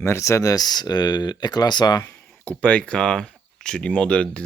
Mercedes y, E-klasa, kupejka, czyli model d-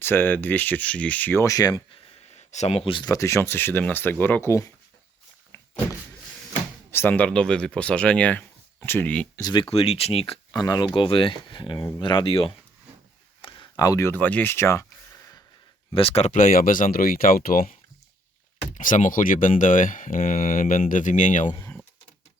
C238. Samochód z 2017 roku. Standardowe wyposażenie, czyli zwykły licznik analogowy, y, radio, audio 20, bez CarPlaya, bez Android Auto. W samochodzie będę, y, będę wymieniał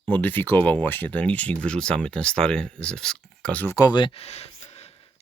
modyfikował właśnie ten licznik, wyrzucamy ten stary wskazówkowy.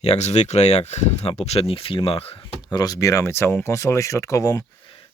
Jak zwykle, jak na poprzednich filmach, rozbieramy całą konsolę środkową,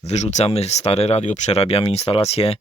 wyrzucamy stare radio, przerabiamy instalację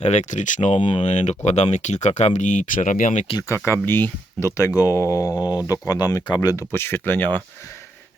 elektryczną, dokładamy kilka kabli, przerabiamy kilka kabli, do tego dokładamy kable do podświetlenia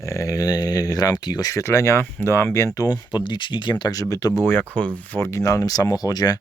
e, ramki oświetlenia do ambientu pod licznikiem, tak żeby to było jak w oryginalnym samochodzie.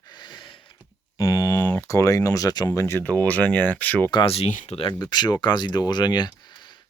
Mm, Kolejną rzeczą będzie dołożenie przy okazji, to jakby przy okazji dołożenie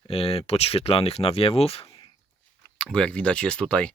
e, podświetlanych nawiewów, bo jak widać jest tutaj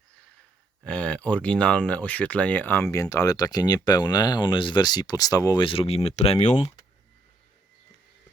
e, oryginalne oświetlenie ambient, ale takie niepełne. Ono jest w wersji podstawowej, zrobimy premium,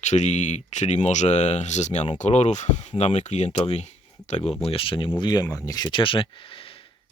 czyli, czyli może ze zmianą kolorów damy klientowi. Tego mu jeszcze nie mówiłem, ale niech się cieszy.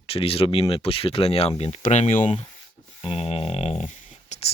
Czyli zrobimy podświetlenie ambient premium. Mm,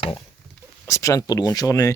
co? Sprzęt podłączony.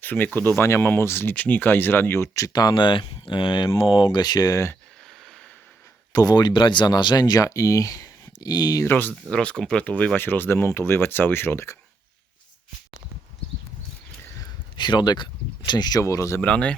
W sumie kodowania mam od z licznika i z radio odczytane. E, mogę się powoli brać za narzędzia i, i roz, rozkompletowywać, rozdemontowywać cały środek. Środek częściowo rozebrany.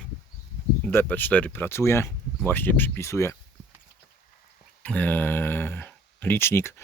DP4 pracuje. Właśnie przypisuję e, licznik.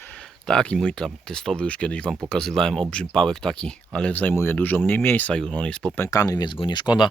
Taki mój tam testowy już kiedyś Wam pokazywałem, olbrzym pałek taki, ale zajmuje dużo mniej miejsca i on jest popękany, więc go nie szkoda.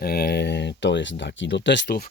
E, to jest taki do testów.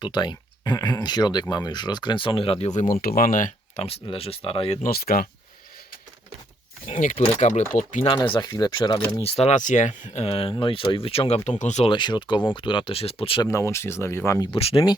Tutaj środek mamy już rozkręcony, radio wymontowane. Tam leży stara jednostka. Niektóre kable podpinane, za chwilę przerabiam instalację. E, No i co? I wyciągam tą konsolę środkową, która też jest potrzebna łącznie z nawiewami bocznymi.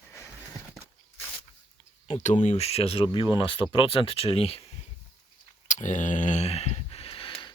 Tu mi już się zrobiło na 100%, czyli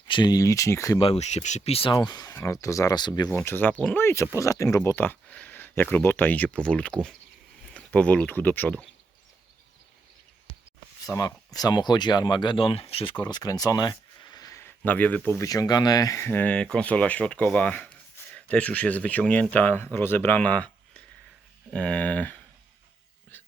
czyli licznik chyba już się przypisał, ale to zaraz sobie włączę zapłon. No i co? Poza tym robota, jak robota idzie powolutku, powolutku do przodu. Sama, w samochodzie Armageddon, wszystko rozkręcone, nawiewy powyciągane, e, konsola środkowa też już jest wyciągnięta, rozebrana. E,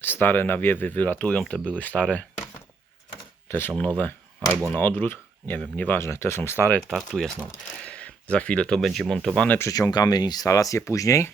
stare nawiewy wylatują, te były stare, te są nowe, albo na odwrót, nie wiem, nieważne, te są stare, ta tu jest nowa. Za chwilę to będzie montowane, przeciągamy instalację później,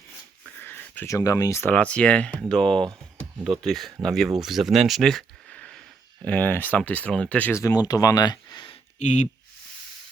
przeciągamy instalację do, do tych nawiewów zewnętrznych, E, z tamtej strony też jest wymontowane. I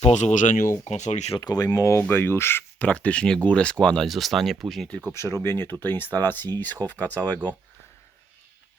po złożeniu konsoli środkowej mogę już praktycznie górę składać. Zostanie później tylko przerobienie tutaj instalacji i schowka całego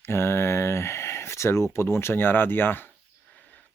e, w celu podłączenia radia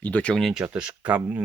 i dociągnięcia też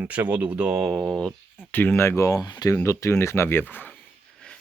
przewodów do tylnego, tyl, do tylnych nawiewów.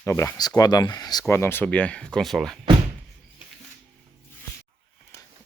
Dobra, składam, składam sobie konsolę.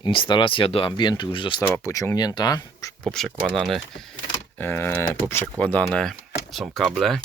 Instalacja do ambientu już została pociągnięta, poprzekładane, e, poprzekładane są kable.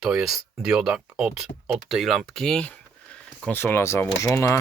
To jest dioda od, od tej lampki. Konsola założona.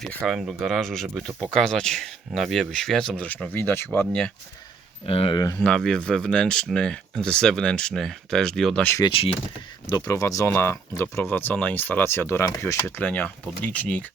Wjechałem do garażu, żeby to pokazać. Nawiewy świecą, zresztą widać ładnie. E, Nawiew wewnętrzny, zewnętrzny też dioda świeci. Doprowadzona, doprowadzona instalacja do ramki oświetlenia podlicznik.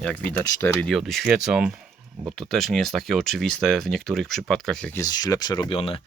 Jak widać cztery diody świecą, bo to też nie jest takie oczywiste. W niektórych przypadkach jak jest źle przerobione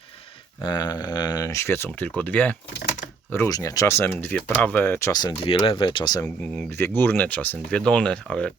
e, świecą tylko dwie. Różnie, czasem dwie prawe, czasem dwie lewe, czasem dwie górne, czasem dwie dolne, ale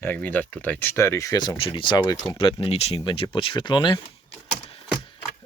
jak widać tutaj cztery świecą, czyli cały kompletny licznik będzie podświetlony.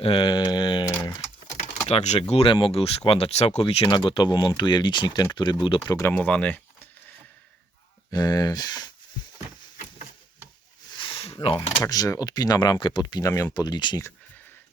Eee, Także górę mogę składać całkowicie na gotowo. Montuję licznik, ten, który był doprogramowany. Eee, No, także odpinam ramkę, podpinam ją pod licznik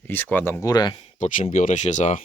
i składam górę, po czym biorę się za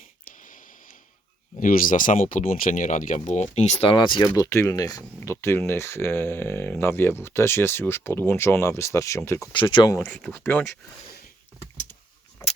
już za samo podłączenie radia, bo instalacja do tylnych, do tylnych e, nawiewów też jest już podłączona, wystarczy ją tylko przeciągnąć i tu wpiąć.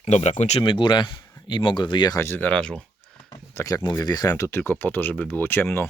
Dobra, kończymy górę i mogę wyjechać z garażu Tak jak mówię, wjechałem tu tylko po to, żeby było ciemno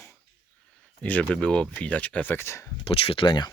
i żeby było widać efekt podświetlenia.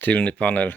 Tylny panel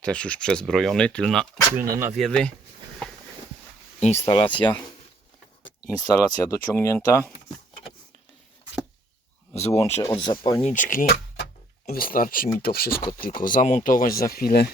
też już przezbrojony, tylna, tylne nawiewy. Instalacja, instalacja dociągnięta. Złączę od zapalniczki. Wystarczy mi to wszystko tylko zamontować za chwilę.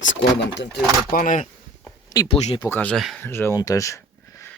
Składam ten tylny panel i później pokażę, że on też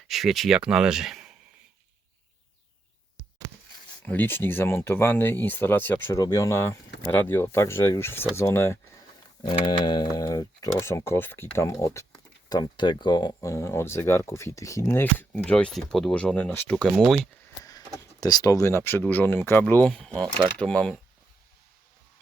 świeci jak należy. Licznik zamontowany, instalacja przerobiona, radio także już wsadzone. Eee, To są kostki tam od tamtego, e, od zegarków i tych innych. Joystick podłożony na sztukę mój, testowy na przedłużonym kablu. O, tak to mam.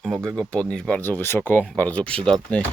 Mogę go podnieść bardzo wysoko, bardzo przydatny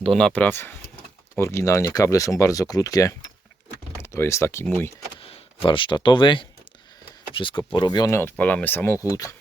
do napraw. Oryginalnie kable są bardzo krótkie. To jest taki mój warsztatowy. Wszystko porobione, odpalamy samochód.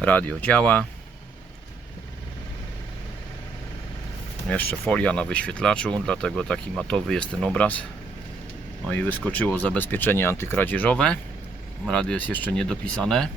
Radio działa. Jeszcze folia na wyświetlaczu, dlatego taki matowy jest ten obraz. No i wyskoczyło zabezpieczenie antykradzieżowe. Radio jest jeszcze niedopisane.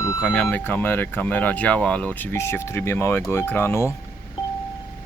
Uruchamiamy kamerę, kamera działa, ale oczywiście w trybie małego ekranu.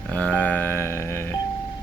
Eee,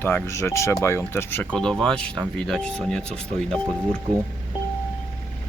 także trzeba ją też przekodować. Tam widać co nieco stoi na podwórku.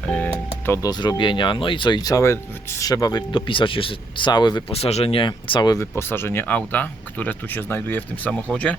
Eee, to do zrobienia. No i co? I całe trzeba dopisać jeszcze całe wyposażenie, całe wyposażenie auta, które tu się znajduje w tym samochodzie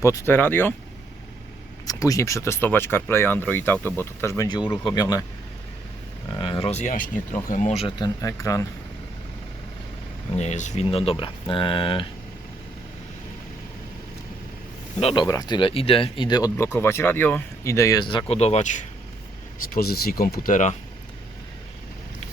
pod te radio. Później przetestować CarPlay, Android Auto, bo to też będzie uruchomione. E, rozjaśnię trochę może ten ekran nie jest winno, dobra E, no dobra, tyle idę, idę odblokować radio idę je zakodować z pozycji komputera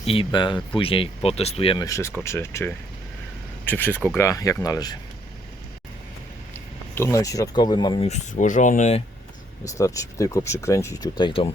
i później potestujemy wszystko czy, czy, czy wszystko gra jak należy tunel środkowy mam już złożony wystarczy tylko przykręcić tutaj tą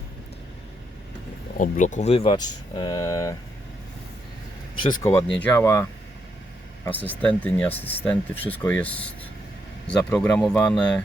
odblokowywacz. E, wszystko ładnie działa. Asystenty, nie asystenty, wszystko jest zaprogramowane.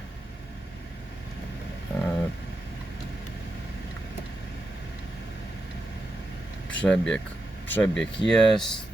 Przebieg, przebieg jest.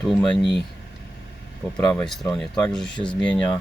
Tu menu po prawej stronie także się zmienia.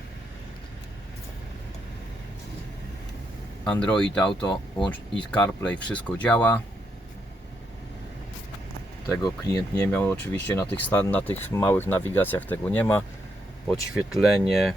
Android Auto i CarPlay wszystko działa. Tego klient nie miał oczywiście na tych, na tych małych nawigacjach tego nie ma. Podświetlenie,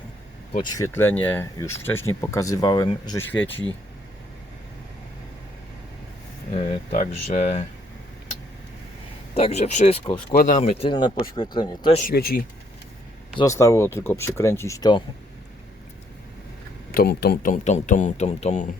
podświetlenie już wcześniej pokazywałem, że świeci. E, Także Także wszystko. Składamy tylne podświetlenie też świeci. Zostało tylko przykręcić to tą, tą, tą, tą, tą, tą, tą,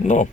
no,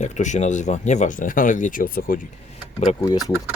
jak to się nazywa, nieważne, ale wiecie o co chodzi, brakuje słów.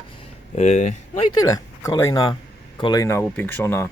Yy, No i tyle. Kolejna, kolejna upiększona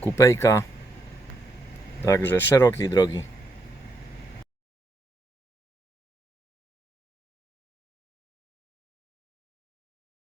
kupejka, także szerokiej drogi